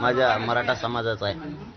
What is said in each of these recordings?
माझ्या मराठा समाजाचा आहे.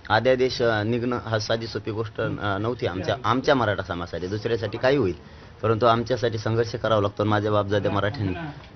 अध्यादेश निघणं हा साधी सोपी गोष्ट नव्हती. आमच्या आमच्या मराठा समाजासाठी दुसऱ्यासाठी काही होईल. परंतु आमच्यासाठी संघर्ष करावा लागतो. माझ्या बापजाद्या मराठ्यांनी.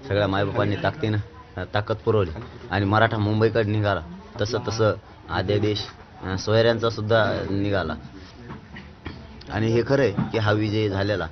सगळ्या मायबापांनी ताकदीनं ताकद पुरवली. आणि मराठा मुंबईकडे निघाला. तसं तसं अध्यादेश सोयऱ्यांचा सुद्धा निघाला. आणि हे खरं आहे की हा विजय झालेला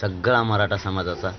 सगळा मराठा समाजाचा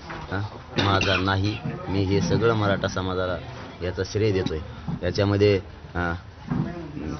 माझा नाही. मी हे सगळं मराठा समाजाला याचं श्रेय देतोय. याच्यामध्ये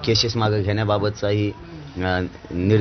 केसेस मागं घेण्याबाबतचाही अ,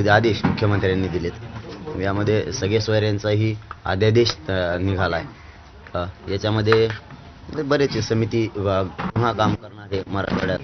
आदेश मुख्यमंत्र्यांनी दिलेत. यामध्ये सगळे सोयऱ्यांचाही अध्यादेश निघाला आहे याच्यामध्ये बरेच समिती पुन्हा काम करणारे मराठवाड्यात.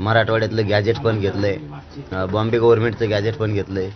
मराठवाड्यातलं गॅजेट पण घेतलंय. आहे बॉम्बे गव्हर्नमेंटचं गॅजेट पण घेतलंय.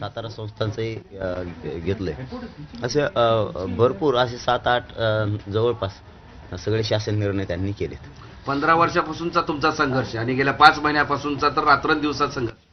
सातारा संस्थांचंही घेतलं आहे घेतलंय. असे भरपूर असे सात आठ जवळपास सगळे शासन निर्णय त्यांनी केलेत. पंधरा वर्षापासूनचा तुमचा संघर्ष आणि गेल्या पाच महिन्यापासूनचा तर रात्रंदिवसाचा संघर्ष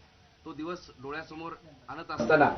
तो दिवस डोळ्यासमोर आणत असताना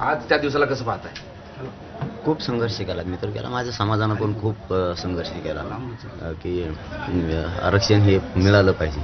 आज त्या दिवसाला कसं पाहताय? खूप संघर्ष केला. मी तर केला. माझ्या समाजानं पण खूप संघर्ष केला. की आरक्षण हे मिळालं पाहिजे.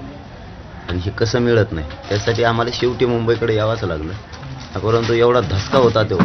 आणि हे कसं मिळत नाही? त्यासाठी आम्हाला शेवटी मुंबईकडे यावंच लागलं. परंतु एवढा धसका होता तो.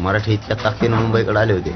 मराठी इतक्या ताकदीनं मुंबईकडे आले होते.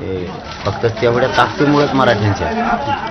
हे फक्त तेवढ्या ताकदीमुळेच मराठ्यांच्या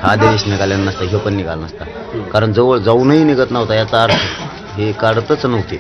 हा आदेश निघाला नसता ह्यो पण निघाला नसता. कारण जवळ जाऊनही निघत नव्हता याचा अर्थ हे काढतच नव्हते.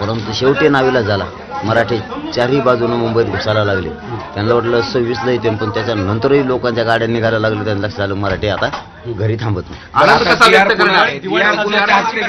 परंतु शेवटी नावीला झाला. मराठी चारही बाजूनं मुंबईत घुसायला लागले. त्यांना वाटलं सव्वीसला येते पण त्याच्यानंतरही लोकांच्या गाड्या निघायला लागल्या. त्यांना लक्षात आलं मराठी आता घरी थांबत नाही. कुणाच्या हस्ते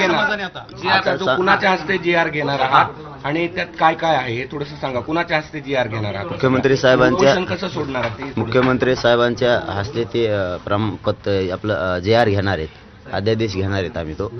घेणार. जी आर आहात आणि त्यात काय काय आहे हे थोडस सांगा. कुणाच्या हस्ते जी आर घेणार आहात? मुख्यमंत्री साहेबांच्या कसं सोडणार मुख्यमंत्री साहेबांच्या हस्ते ते प्रमाणपत्र आपलं जे आर घेणार आहेत अध्यादेश घेणार आहेत आम्ही तो.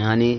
आणि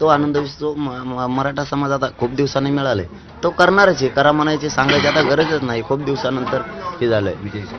तो आनंद विसतो म- मराठा समाज आता खूप दिवसांनी मिळालाय. तो करणारच आहे करा म्हणायचे सांगायची आता गरजच नाही. खूप दिवसानंतर हे झालंय.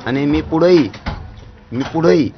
आणि मी पुढेही मी पुढेही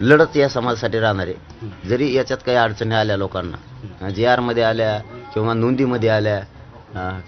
लढत या समाजासाठी राहणार आहे. जरी याच्यात काही अडचणी आल्या लोकांना जे आरमध्ये आल्या किंवा नोंदीमध्ये आल्या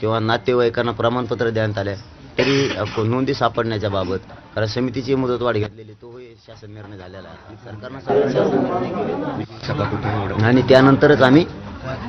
किंवा नातेवाईकांना प्रमाणपत्र देण्यात आल्या को- नोंदी सापडण्याच्या बाबत कारण समितीची मुदतवाढ घेतलेली तोही शासन निर्णय झालेला आहे. सरकारनं शासन निर्णय केले. आणि त्यानंतरच आम्ही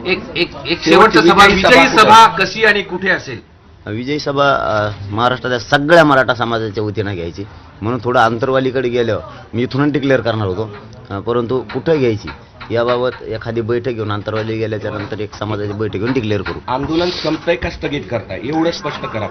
एक एक एक शेवटचा सभा विजयी कशी आणि कुठे असेल? विजयी सभा अ, महाराष्ट्राच्या सगळ्या मराठा समाजाच्या वतीनं घ्यायची. म्हणून थोडं अंतरवालीकडे गेल्यावर मी इथूनच डिक्लेअर करणार होतो. परंतु कुठं घ्यायची? याबाबत एखादी बैठक घेऊन अंतरवाली गेल्याच्यानंतर एक समाजाची बैठक घेऊन डिक्लेअर करू. आंदोलन संपतंय का स्थगित करताय? एवढं स्पष्ट करा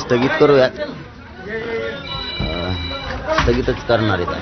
स्थगित करूयात. स्थगितच करणार आहेत.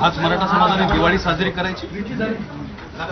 आज मराठा समाजाने दिवाळी साजरी करायची?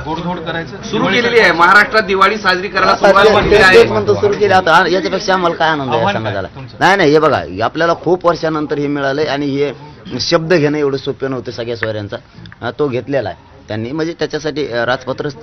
गोडधोड करायचं? सुरू केलेली आहे. महाराष्ट्रात दिवाळी साजरी करायला म्हणतो सुरू केले. आता याच्यापेक्षा आम्हाला काय आनंद आहे समाजाला? नाही नाही हे बघा आपल्याला खूप वर्षानंतर हे मिळालंय आणि हे शब्द घेणं एवढं सोपं नव्हतं सगळ्या सोयऱ्यांचा. तो घेतलेला आहे. त्यांनी म्हणजे त्याच्यासाठी राजपत्रच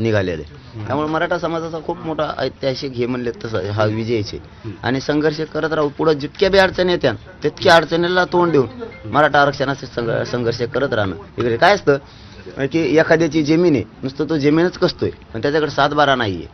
निघालेले. त्यामुळे मराठा समाजाचा खूप मोठा ऐतिहासिक हे म्हणले तसं हा विजयचे आणि संघर्ष करत राहू पुढे जितक्या बी अडचणी येत्या तितक्या अडचणीला तोंड देऊन मराठा आरक्षणाचे संघर्ष करत राहणं. इकडे काय असतं की एखाद्याची जमीन आहे नुसतं तो जमीनच कसतोय पण त्याच्याकडे सात बारा नाहीये.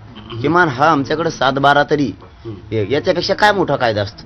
किमान हा आमच्याकडे सात बारा तरी. याच्यापेक्षा काय मोठा कायदा असतो?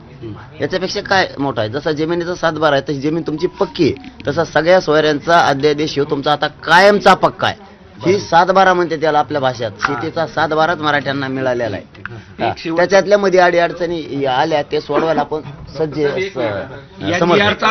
याच्यापेक्षा काय मोठा आहे? जसा जमिनीचा सात बारा आहे तशी जमीन तुमची पक्की आहे. तसा सगळ्या सोयऱ्यांचा अध्यादेश तुमचा आता कायमचा पक्का आहे. ही सात बारा म्हणते त्याला आपल्या भाषेत. शेतीचा सात बाराच मराठ्यांना मिळालेला आहे. त्याच्यातल्या मध्ये अडी अडचणी आल्या ते सोडवायला आपण सज्ज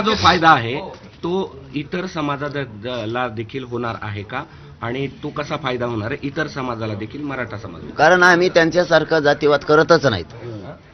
जो फायदा आहे तो इतर समाजाला देखील होणार आहे का? आणि तो कसा फायदा होणार आहे? इतर समाजाला देखील मराठा समाज कारण आम्ही त्यांच्यासारखं जातीवाद करतच नाहीत.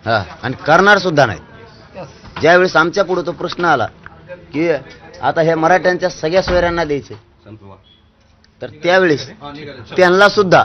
हा आणि करणार सुद्धा नाही ज्यावेळेस आमच्या पुढे तो प्रश्न आला की आता हे मराठ्यांच्या सगळ्या सोयऱ्यांना द्यायचे. तर त्यावेळेस त्यांना सुद्धा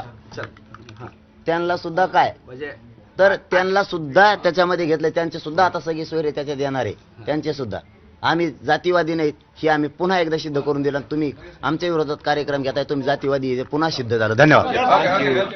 त्यांना सुद्धा काय? म्हणजे तर त्यांना सुद्धा त्याच्यामध्ये घेतले त्यांचे सुद्धा आता सगळे सोयरे त्याच्यात येणार आहे. त्यांचे सुद्धा. आम्ही जातीवादी नाहीत हे आम्ही पुन्हा एकदा सिद्ध करून दिलं आणि तुम्ही आमच्या विरोधात कार्यक्रम घेताय तुम्ही जातीवादी हे पुन्हा सिद्ध झालं. धन्यवाद.